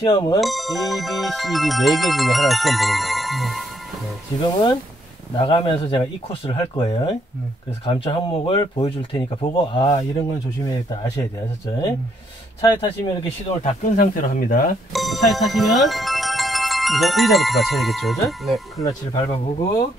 시험은 A, B, C, D 4개 중에 하나 시험 보는 거예요. 네, 지금은 나가면서 제가 이 코스를 할 거예요. 네. 그래서 감점 항목을 보여줄 테니까 보고 아 이런 건 조심해야겠다 아셔야 돼요. 아셨죠? 음. 차에 타시면 이렇게 시동을 다 끈 상태로 합니다. 차에 타시면 우선 의자부터 맞춰야겠죠. 그죠? 네. 클러치를 밟아보고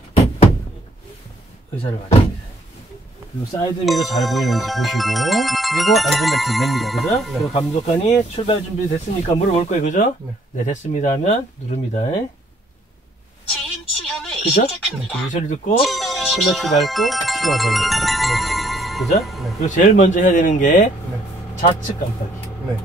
의자를 맞춥니다. 그리고 사이드 미러 잘 보이는지 보시고 그리고 안전벨트 맵니다. 그죠? 네. 그리고 감독관이 출발 준비 됐습니까? 물어볼 거예요. 그죠? 네. 네 됐습니다 하면 누릅니다. 주행 시험을 그죠? 네, 시작합니다. 그 소리 듣고. 클러치 밟고 시동을 걸립니다. 그죠? 네. 그리고 제일 먼저 해야 되는 게 네. 좌측 깜빡이. 네.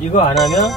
이거 안 하면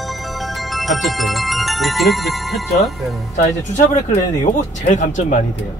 감점돼요. 우리 기능들이 켰죠? 네네. 자 이제 주차 브레이크를 내는데 요거 제일 감점 많이 돼요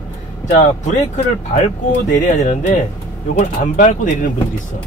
자 브레이크를 밟고 내려야 되는데 요걸 안 밟고 내리는 분들이 있어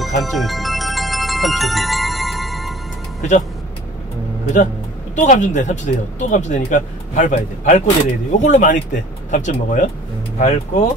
감점이 있습니다 3초 뒤에 그죠? 음. 그죠? 또 감점돼 3초 뒤에 또 감점되니까 밟아야 돼 밟고 내려야 돼 요걸로 많이 떼 감점 먹어요 음. 밟고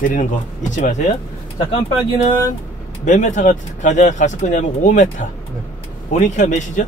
내리는 거 잊지 마세요 자 깜빡이는 몇 메타가 가자 갔을 거냐면 5m 네. 본인 키가 몇이죠?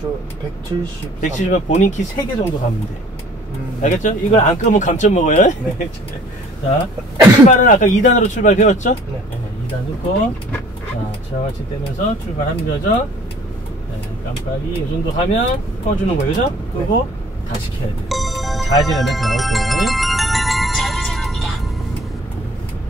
저 170. 170면 본인 키 3개 정도 가면 돼 음. 알겠죠? 이걸 안 끄면 감점 먹어요. 네. 자, 출발은 아까 2단으로 출발 배웠죠? 네. 2단 넣고, 자, 저와 같이 떼면서 출발하는 거죠? 네, 깜빡이 이 정도 하면 꺼주는 거예요, 그죠? 끄고 다시 켜야 돼요. 멘트 나올 거예요.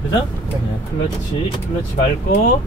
그죠? 네. 클러치, 클러치 밟고,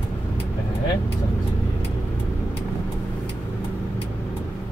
네, 잠시.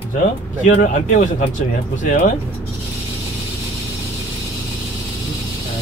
그죠? 네. 기어를 안 빼고 있으면 감점이에요. 보세요. 아,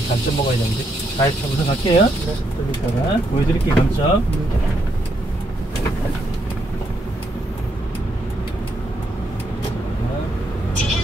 감점 먹어야 되는데. 자, 우선 갈게요. 네. 보여드릴게요, 감점.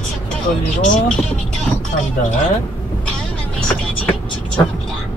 속도 돌리고 60km 구간입니다. 3단. 다음 안내시까지 직진합니다.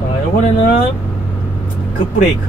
자, 요번에는 급브레이크.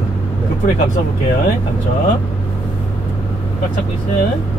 급브레이크 한번 써볼게요. 감점. 꽉 잡고 있어요.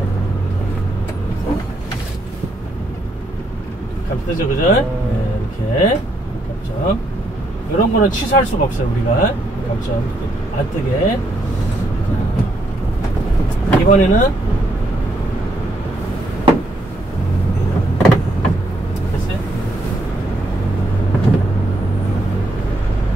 감 뜨죠, 그죠? 네, 이렇게. 감점. 이런 거는 취소할 수가 없어요, 우리가. 감점. 안 뜨게. 자, 이번에는 됐어요?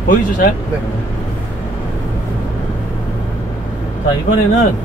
보이죠, 잘? 네. 자 이번에는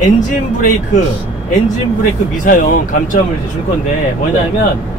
엔진 브레이크 엔진 브레이크 미사용 감점을 줄 건데 뭐냐면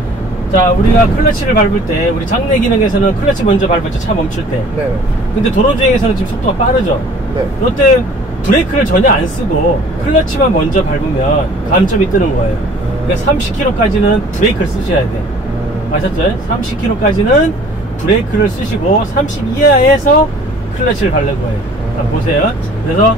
자 우리가 클러치를 밟을 때 우리 장내 기능에서는 클러치 먼저 밟았죠 차 멈출 때 네. 근데 도로 주행에서는 지금 속도가 빠르죠 네. 그때 브레이크를 전혀 안 쓰고 클러치만 먼저 밟으면 감점이 뜨는 거예요 그러니까 30km까지는 브레이크를 쓰셔야 돼 음. 아셨죠? 30km까지는 브레이크를 쓰시고 30 이하에서 클러치를 밟는 거예요. 자, 음. 보세요. 그래서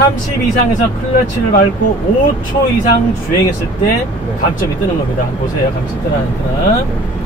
30 이상에서 클러치를 밟고 5초 이상 주행했을 때 네. 감점이 뜨는 겁니다. 한번 보세요. 감점 뜨나 안 뜨나.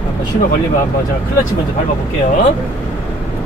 한번 신호 걸리면 한번 제가 클러치 먼저 밟아볼게요.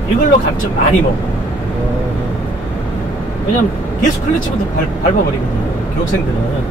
이걸로 감점 많이 먹어. 어, 왜냐면 계속 클러치부터 밟, 밟아버리거든요. 교육생들은.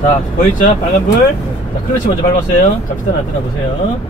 자, 보이죠? 빨간불. 자, 클러치 먼저 밟았어요. 감점 뜨나 안 뜨나 보세요.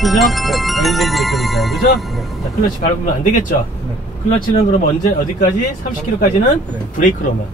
그죠? 네. 엔진 브레이크입니다. 그죠? 네. 자, 클러치 밟으면 안 되겠죠? 네. 클러치는 그럼 언제, 어디까지? 30km까지는 네. 브레이크로만.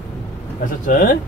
아셨죠? 네.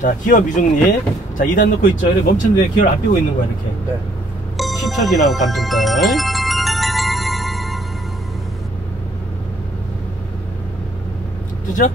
자, 기어 미중립. 자, 2단 넣고 있죠? 이렇게 멈췄는데 기어를 안 빼고 있는 거야, 이렇게. 네. 10초 지나고 감점 떠요. 뜨죠?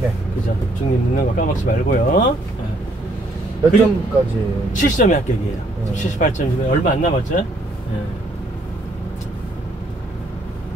네. 그죠? 중립 넣는 거 까먹지 말고요. 몇 그리고- 점까지? 70점의 합격이에요. 네. 78점이면 얼마 안 남았죠? 예.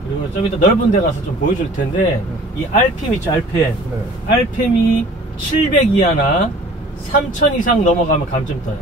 그리고 좀 이따 넓은 데 가서 좀 보여줄 텐데, 이 RPM 있죠, RPM. 네. RPM이 700 이하나 3000 이상 넘어가면 감점 떠요.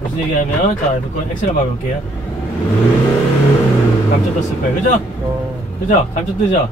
무슨 얘기냐면, 자, 이거 엑셀 한번 볼게요. 감점 떴을 거예요. 그죠? 어, 그죠? 감점 뜨죠?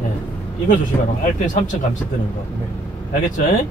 네. 네. 이거 조심하라고. RPM 3000 감점 뜨는 거. 네. 알겠죠? 네.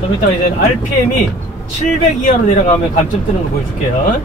좀 이따가 이제 RPM이 700 이하로 내려가면 감점 뜨는 거 보여줄게요.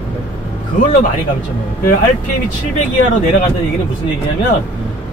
그걸로 많이 감점해요. 그 RPM이 700 이하로 내려간다는 얘기는 무슨 얘기냐면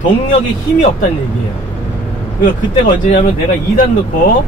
동력에 힘이 없다는 얘기예요. 그러니까 그때가 언제냐면 내가 2단 넣고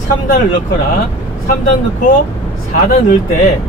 3단을 넣거나 3단 넣고 4단 넣을 때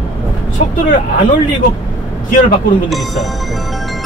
속도를 안 올리고 기어를 바꾸는 분들이 있어요. 네.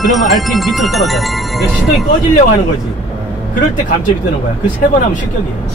그러면 RPM 밑으로 떨어져요. 그러니까 시동이 꺼지려고 하는 거지. 아. 그럴 때 감점이 뜨는 거야. 그 세 번 하면 실격이에요.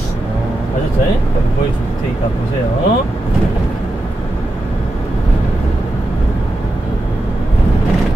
아. 맞았죠? 네? 보여줄 테니까 보세요.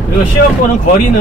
그리고 시험권은 거리는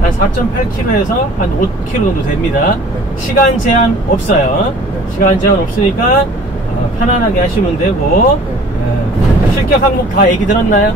한 4.8km에서 한 5km 정도 됩니다. 네. 시간 제한 없어요. 네. 시간 제한 없으니까 아, 편안하게 하시면 되고 네. 예. 실격 항목 다 얘기 들었나요?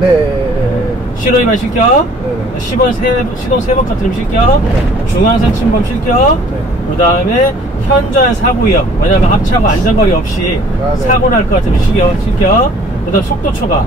네. 신호 위반 실격, 네. 시번 세, 시동 세번 터뜨림 실격, 중앙선 침범 실격, 네. 그 다음에 현저한 사고 위험, 왜냐면 앞차고 안전거리 없이 아, 네. 사고 날 것 같으면 실격, 실격, 그 다음 속도 초과,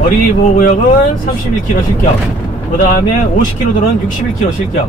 어린이 보호구역은 31km 실격, 그 다음에 50km 도로는 61km 실격,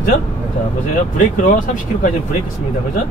그죠? 자, 보세요. 브레이크로 30km까지는 브레이크 씁니다. 그죠? 예.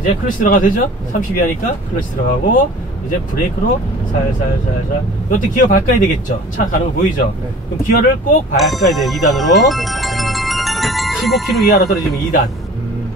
이제 클러치 들어가도 되죠? 네. 32하니까 클러치 들어가고, 이제 브레이크로 살살살살. 이때 기어 바꿔야 되겠죠? 차 가는 거 보이죠? 네. 그럼 기어를 꼭 바꿔야 돼요. 2단으로. 15km 이하로 떨어지면 2단. 음.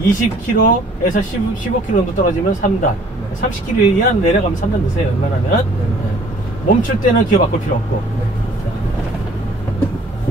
20km에서 15, 15km 정도 떨어지면 3단. 네. 30km 이하 내려가면 3단 넣으세요. 웬만하면. 네. 예. 멈출 때는 기어 바꿀 필요 없고.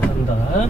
네. 3단.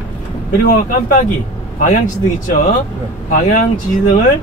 그리고 깜빡이, 방향지등 있죠? 네. 방향지등을,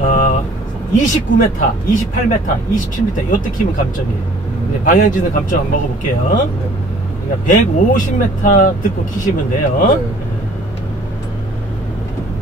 어, 29m, 28m, 27m, 요때 키면 감점이에요. 음. 이제 방향지등 감점 한번 먹어볼게요. 네. 그러니까 150m 듣고 키시면 돼요. 네.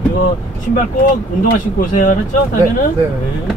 이거 신발 꼭 운동화 신고 오세요. 알았죠? 다음에는? 네, 네.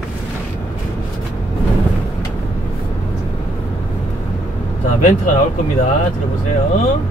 자, 멘트가 나올 겁니다. 들어보세요.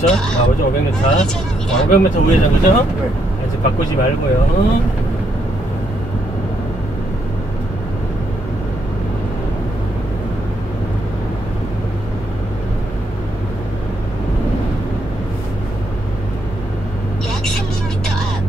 그렇죠? 500m 나오죠? 500m. 우회전입니다. 500m 우회전, 그죠? 네. 아직 바꾸지 말고요. 약 300m 앞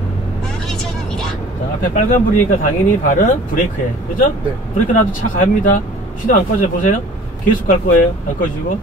우회전입니다. 자, 앞에 빨간 불이니까 당연히 발은 브레이크에. 그죠? 네. 브레이크 놔도 차 갑니다. 시동 안 꺼져 보세요. 계속 갈 거예요. 안 꺼지고.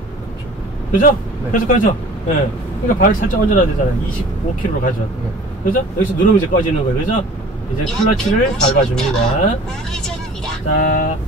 그죠? 네. 계속 가죠? 예. 그러니까 발을 살짝 얹어놔야 되잖아요. 25km로 가죠. 네. 그죠? 여기서 누르면 이제 꺼지는 거예요. 그죠? 이제 클러치를 밟아줍니다. 우회전입니다. 자,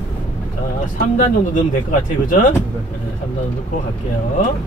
자 3단 정도 넣으면 될 것 같아요. 그죠? 네. 네, 3단 넣고 갈게요.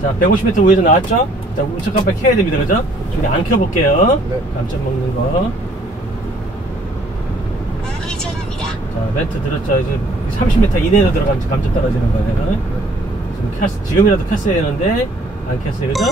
자, 150m 우회전 나왔죠? 자, 우측 깜빡 켜야 됩니다. 그죠? 우리 안 켜볼게요. 네. 감점 먹는 거. 자, 멘트 들었죠? 이제 30m 이내로 들어가면 감점 떨어지는 거예요. 지금 켰, 지금이라도 켰어야 되는데, 안 켰어요. 그죠?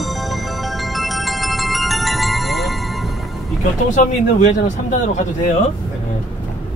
네. 이 교통섬이 있는 우회전은 3단으로 가도 돼요. 네. 네.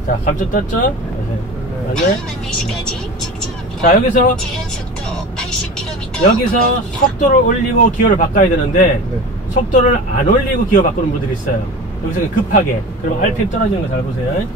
자, 감점 떴죠? 네. 네. 자, 여기서, 제한 속도 80km. 여기서 속도를 올리고 기어를 바꿔야 되는데, 네. 속도를 안 올리고 기어 바꾸는 분들이 있어요. 여기서 급하게. 그럼 어. RPM 떨어지는 거 잘 보세요.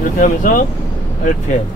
이렇게 하면서 RPM.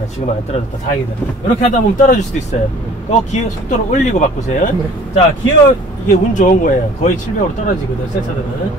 아, 지금 안 떨어졌다. 다행이다. 이렇게 하다 보면 떨어질 수도 있어요. 또 기어 속도를 올리고 바꾸세요. 네. 자, 기어 이게 운 좋은 거예요. 거의 700으로 떨어지거든, 새 차들은.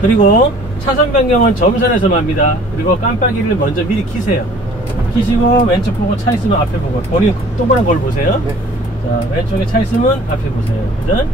그리고 차선 변경은 점선에서만 합니다. 그리고 깜빡이를 먼저 미리 키세요. 키시고 왼쪽 보고 차 있으면 앞에 보고 본인 동그란 걸 보세요. 네. 자 왼쪽에 차 있으면 앞에 보세요. 그죠? 네.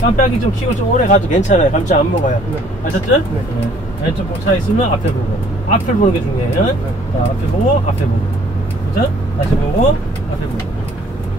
깜빡이 좀 키고 좀 오래 가도 괜찮아요. 감점 안 먹어요. 네. 아셨죠? 네. 왼쪽 보고 차 있으면 앞에 보고 앞을 보는 게 중요해요. 자 앞에 보고 앞에 보고 그죠? 다시 보고 앞에 보고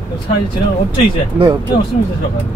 그럼 차 지나가 없죠 이제? 네, 없죠. 이제 없으면 이제 들어가는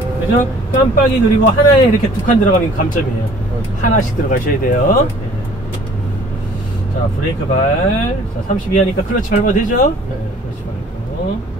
네. 그죠? 깜빡이 그리고 하나에 이렇게 두 칸 들어가면 감점이에요. 맞아. 하나씩 들어가셔야 돼요. 네. 예. 자, 브레이크 발. 자, 32 하니까 클러치 밟아도 되죠? 네. 클러치 밟고.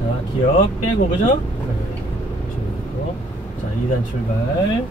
자, 기어 빼고, 그죠? 네. 그리고, 자, 2단 출발.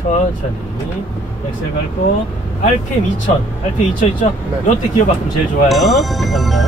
천천히. 엑셀 밟고, RPM 2000. RPM 2000 있죠? 네. 이때 기어 바꾸면 제일 좋아요. 3단.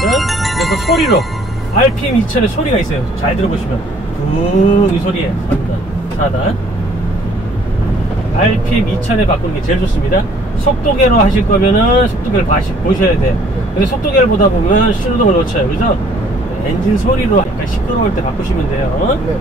그래서 소리로. RPM 2000에 소리가 있어요. 잘 들어보시면. 붕이 소리에 3단, 4단. RPM 2000에 바꾸는 게 제일 좋습니다. 속도계로 하실 거면은 속도계를 봐시, 보셔야 돼. 근데 속도계를 보다 보면 신호등을 놓쳐요. 그죠? 엔진 소리로 약간 시끄러울 때 바꾸시면 돼요. 네.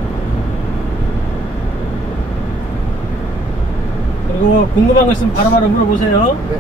그리고 궁금한 거 있으면 바로바로 물어보세요. 네.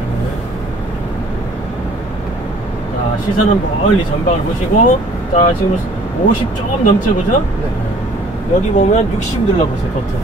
자, 시선은 멀리 전방을 보시고, 자, 지금 50 조금 넘죠, 그죠? 네. 여기 보면 60 눌러보세요, 버튼.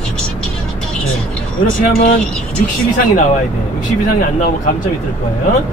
60km 네. 이상으로 이렇게 하면 속도를 60 이상이 나와야 돼요. 60 이상이 안 나오면 감점이 뜰 거예요.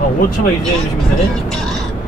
아, 5초만 유지해 주시면 돼. 5km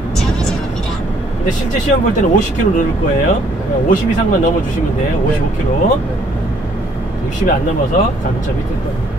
앞 좌회전입니다. 근데 실제 시험 볼 때는 50km 누를 거예요. 50 이상만 넘어 주시면 돼요. 55km. 네. 60이 안 넘어서 감점이 뜰 겁니다.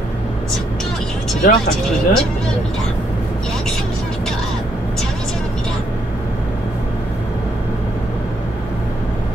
속도 그죠? 유지까지 감소되죠? 종료합니다. 약 30m 앞 좌회전입니다.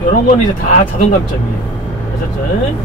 이런 거는 이제 다 자동 감점이에요. 아셨죠?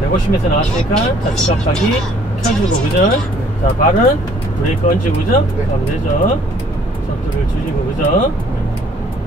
네. 자, 150에서 나왔으니까 좌측 깜빡이 켜주고 그죠? 자 발은 브레이크 얹고 그죠? 네. 가면 되죠? 속도를 줄이고 그죠?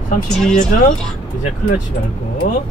32에서 이제 클러치 밟고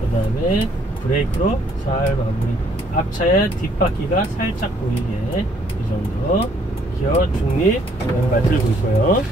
그 다음에 브레이크로 잘 마무리 앞차의 뒷바퀴가 살짝 보이게 이 정도 기어 중립 왼발 들고 있고요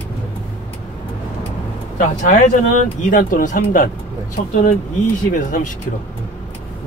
자 좌회전은 2단 또는 3단 네. 속도는 20에서 30km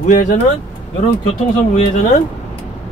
우회전은 이런 교통성 우회전은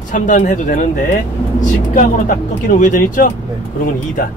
3단 해도 되는데 직각으로 딱 꺾이는 우회전 있죠? 네. 그런 건 2단.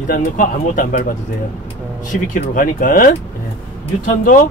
2단 넣고 아무것도 안 밟아도 돼요. 어, 12km로 가니까. 예. 유턴도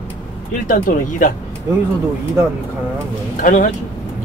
1단 또는 2단. 여기서도 2단 가능한 거예요? 가능하죠.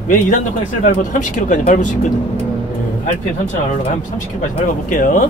왜 2단 넣고 엑셀 밟아도 30km까지 밟을 수 있거든. 음, 예, RPM 3000 안 올라가 한 30km까지 밟아볼게요.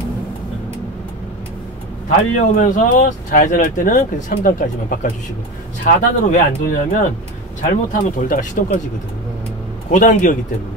달려오면서 좌회전할 때는 그 3단까지만 바꿔주시고 4단으로 왜 안 도냐면 잘못하면 돌다가 시동 꺼지거든 음, 고단 기어기 때문에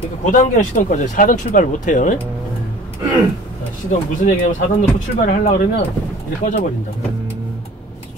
그러니까 고단 기어 시동 꺼져요 4단 출발을 못해요 음, 자, 시동 무슨 얘기냐면 4단 넣고 출발을 하려고 그러면 이렇게 꺼져버린다 음,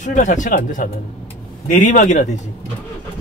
출발 자체가 안 돼, 4단. 내리막이나 되지.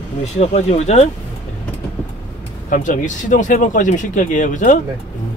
그러면 시동 꺼지고, 그죠? 네. 감점. 시동 3번 꺼지면 실격이에요, 그죠? 네. 음.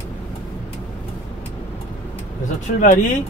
그래서 출발이,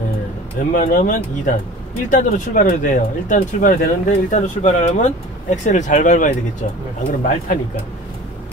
예, 웬만하면 2단. 1단으로 출발해도 돼요. 1단 출발이 되는데, 1단으로 출발하려면 엑셀을 잘 밟아야 되겠죠. 네. 안 그러면 말 타니까.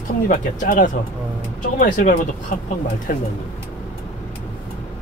톱니바퀴가 작아서. 어, 조그만 엑셀 밟아도 팍팍 말 탄다니.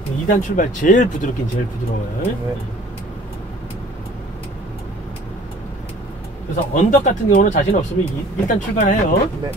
2단 출발 제일 부드럽긴 제일 부드러워요. 네. 그래서 언덕 같은 경우는 자신 없으면 이- 일단 출발해요. 네.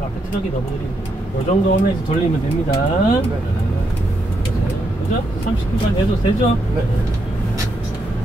앞에 트럭이 너무 느린데. 이 정도 오면 이제 돌리면 됩니다. 네. 그죠? 30km까지 해도 되죠? 네.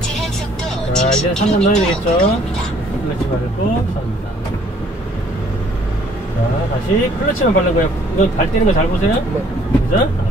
제한 속도 자, 이제 3단 넣어야 되겠죠? 클러치 밟고 3단. 자, 다시 클러치만 밟는 거예요. 이거 발 떼는 거 잘 보세요. 네. 그죠? 아.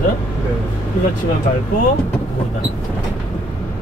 그죠? 네. 클러치만 밟고 5단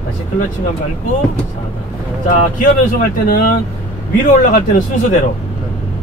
다시 클러치만 밟고 4단 자 기어 변속할 때는 위로 올라갈 때는 순서대로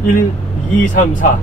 1, 2, 3, 4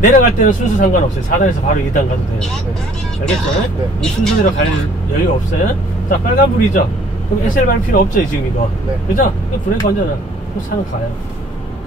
내려갈 때는 순서 상관없어요 4단에서 바로 2단 가도 돼요 약 500m 알겠죠? 앞 네. 이 순서대로 갈 여유가 없어요 자 빨간불이죠 그럼 SL 밟을 필요 없죠 지금 이거 네. 그죠? 브레이크 얹어놔 그럼 차는 가요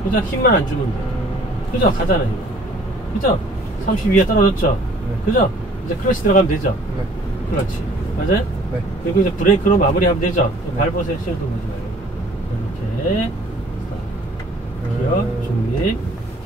그죠? 힘만 안 주면 돼 음, 그죠? 가잖아요 그죠? 32에 떨어졌죠 네. 그죠? 이제 클러치 들어가면 되죠 네. 그렇지 맞아요? 네. 그리고 이제 브레이크로 마무리하면 되죠. 네. 밟으세요. 시동 돌리지 말고. 이렇게. 자, 기어, 음. 중립,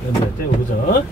연결 때 오죠.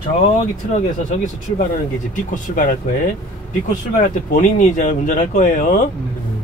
저기 트럭에서 저기서 출발하는 게 이제 B코스 출발할 거예요. B코스 출발할 때 본인이 이제 운전할 거예요. 음.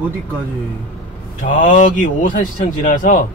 어디까지? 저기 오산시청 지나서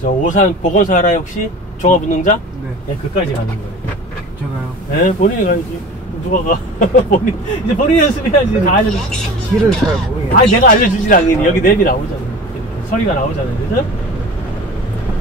저 오산 보건소 알아요 혹시? 종합운동장? 네. 예, 그까지 가는 거예요. 제가요. 예, 본인이 가야지. 누가 가? 본인, 이제 본인이 연습해야지. 다 알려줘. 약 30km 길을 잘 모르겠어요. 아, 내가 알려주지 당연히. 여기 맵이 나오잖아. 이렇게 소리가 나오잖아요. 그죠?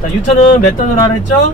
자, 유턴은 몇 단으로 하라 했죠?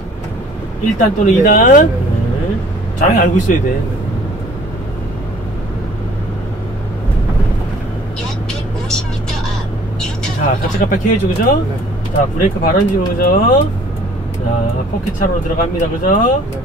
1단 또는 네, 2단. 네, 네. 잘 알고 있어야 돼. 약 150m 앞 유턴 자, 같이 깜빡 켜야죠. 그죠? 네. 자, 브레이크 발언지로 그죠? 자, 포켓차로 들어갑니다. 그죠? 네.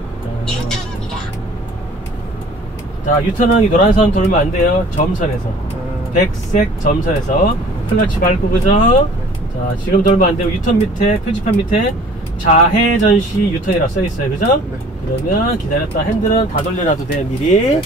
자, 유턴입니다. 자, 유턴은 이 노란 선 돌면 안 돼요. 점선에서. 음, 백색 점선에서 클러치 밟고 그죠? 자 지금 돌면 안 되고 유턴 밑에 표지판 밑에 좌회전 시 유턴이라 써 있어요 그죠? 네. 그러면 기다렸다 핸들은 다 돌려놔도 돼 미리 네.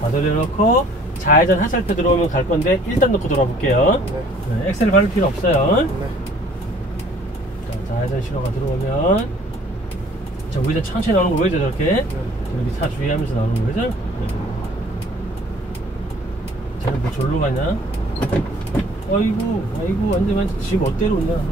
다 돌려놓고 좌회전 화살표 들어오면 갈 건데 일단 넣고 돌아볼게요 네. 네, 엑셀 밟을 필요 없어요 네. 자, 좌회전 신호가 들어오면 저 우회전 천천히 나오는 거 보이죠 저렇게? 네. 저렇게 차 주의하면서 나오는 거 보이죠? 네. 쟤는 뭐 졸로 가냐? 아이고, 아이고, 완전 완전 지 멋대로 운전하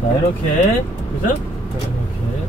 자, 이렇게, 그죠? 이렇게,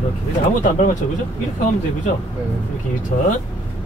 이렇게. 그냥 아무것도 안 밟았죠, 그죠? 이렇게 하면 돼, 그죠? 네. 이렇게 유턴.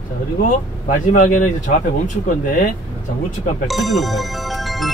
자, 그리고 마지막에는 이제 저 앞에 멈출 건데, 자, 우측 깜빡 켜주는 거예요.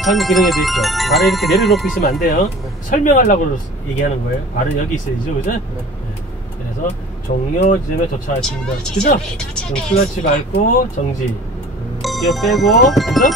전 기능에 돼 있죠. 발을 이렇게 내려놓고 있으면 안 돼요. 설명하려고 얘기하는 거예요. 발은 여기 있어야죠, 그죠? 네. 네. 그래서 종료 지점에 도착했습니다. 그죠? 그럼. 클러치 밟고 정지. 음. 기어 빼고, 그죠?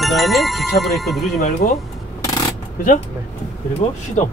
그 다음에 주차 브레이크 누르지 말고, 그죠? 네. 그리고 시동.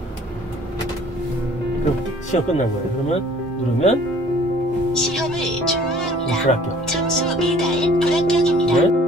음. 그럼 시험 끝난 거예요. 그러면 누르면 시험을 종료합니다. 불합격. 점수 미달 불합격입니다. 네.